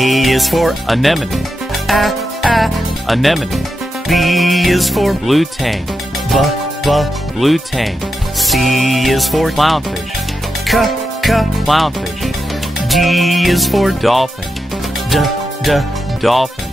A is for anemone, a, a. anemone, B is for blue tang, b, b. blue tang, C is for clownfish, c, c. clownfish, D is for dolphin, d, d. dolphin,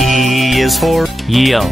E is for eel,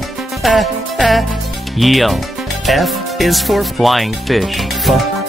a, a. eel, F is for flying fish, f.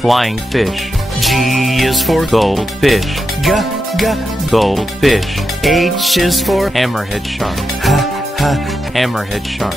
flying fish, G is for goldfish, g, g. goldfish, H is for hammerhead shark, ha, ha. hammerhead shark,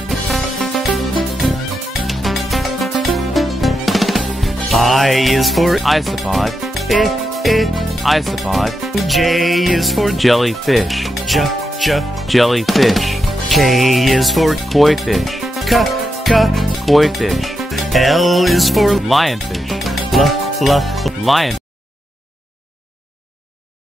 I is for isopod, I, I. isopod, J is for jellyfish, j, j. jellyfish, K is for koi fish, k, k. koi fish, L is for lionfish, l, l. lion,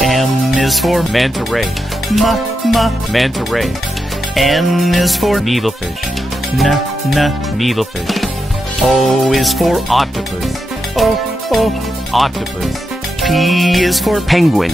M is for manta ray, ma, ma. manta ray, N is for needlefish, na, na. needlefish, O is for octopus, o, o. octopus, P is for penguin,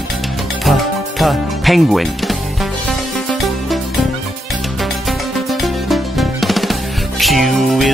pa, pa. penguin,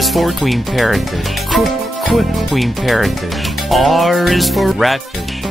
is for queen parrotfish, qu, qu. queen parrotfish, R is for ratfish,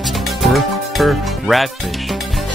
r, r. ratfish,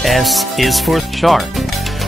S is for shark,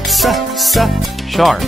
S, sa. shark,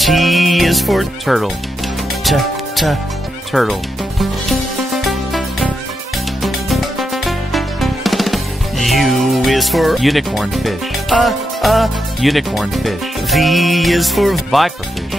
T is for turtle, t, t. turtle, U is for unicorn fish, uh, uh. unicorn fish, V is for v, viperfish,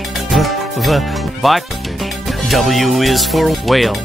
v. viperfish, W is for whale,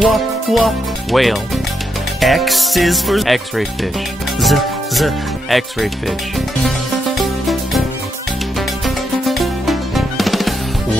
wa, wa. whale, X is for x-ray fish, z, z. x-ray fish,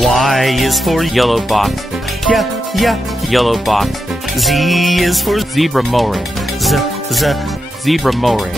Y is for yellow boxfish, yeah, yeah. yellow boxfish, Z is for zebra moray, z, z. zebra moray.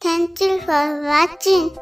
Thank you for watching.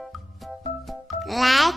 Like,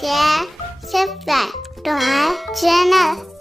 share, subscribe to our channel.